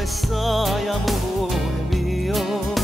come stai amore mio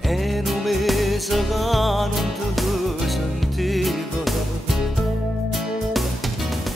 è un mese che non ti sentivo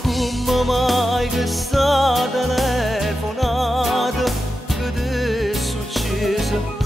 come mai che sta telefonata che ti è successo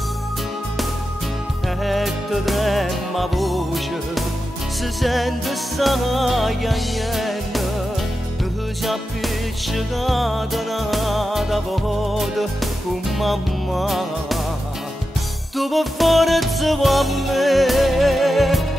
e ti trema voce si sente sta chiagnendo che si appiccicata una tu per forza a me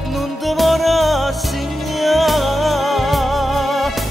non ti vorrà assegnare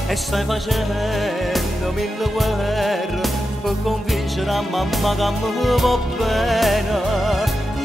e stai facendo mille guerre per convincere a mamma che mi va bene.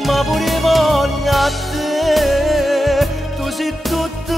Ma pure voglio a te tu sei tutto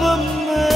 per me.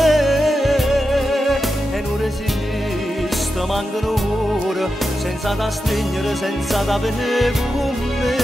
E non resisto manco un'ora senza da stringere senza da venire con me.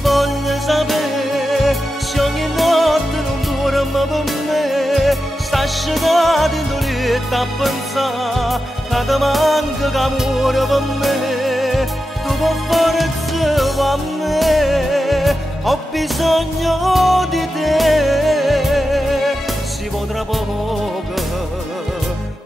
Voglio sapere se ogni notte non dormo per me. Sta scedato in doletta a pensare che ti manca l'amore per me. Tu per forza a me. Ho bisogno di te. Si potrà poco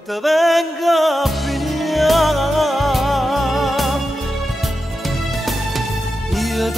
ti venga a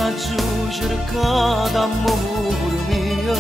io t'ho cercato amore mio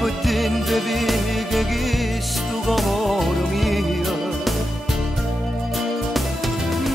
per te che questo cuore mio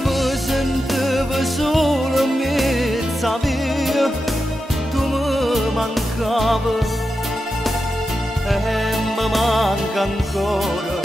mi sentivo solo in mezza via tu mi mancavi e mi manca ancora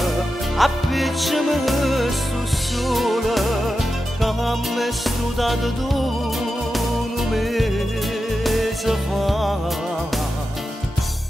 appicciami su sole che a me studiato tu un mese fa.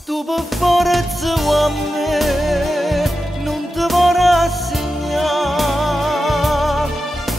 Tu per forza a me non ti vorrà assegnare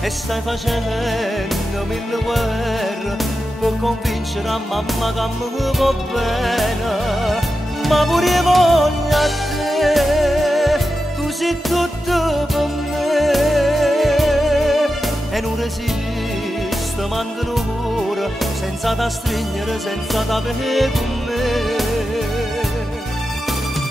e stai facendo mille guerre per convincere a mamma che mi va bene. Ma pure io voglio te senza da stringere, senza da vedere con me.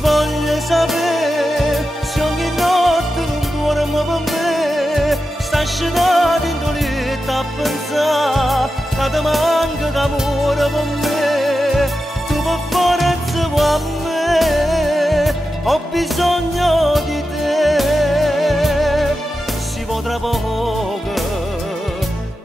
Voglio sapere se ogni notte non dormo con me, sta scenando in doletta a pensare che ti manca d'amore con me, tu per forza con me, ho bisogno di te, si potrà poco,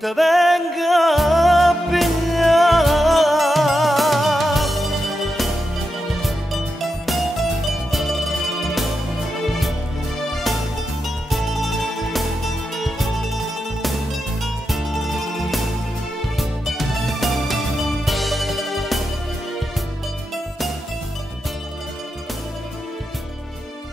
te vedo.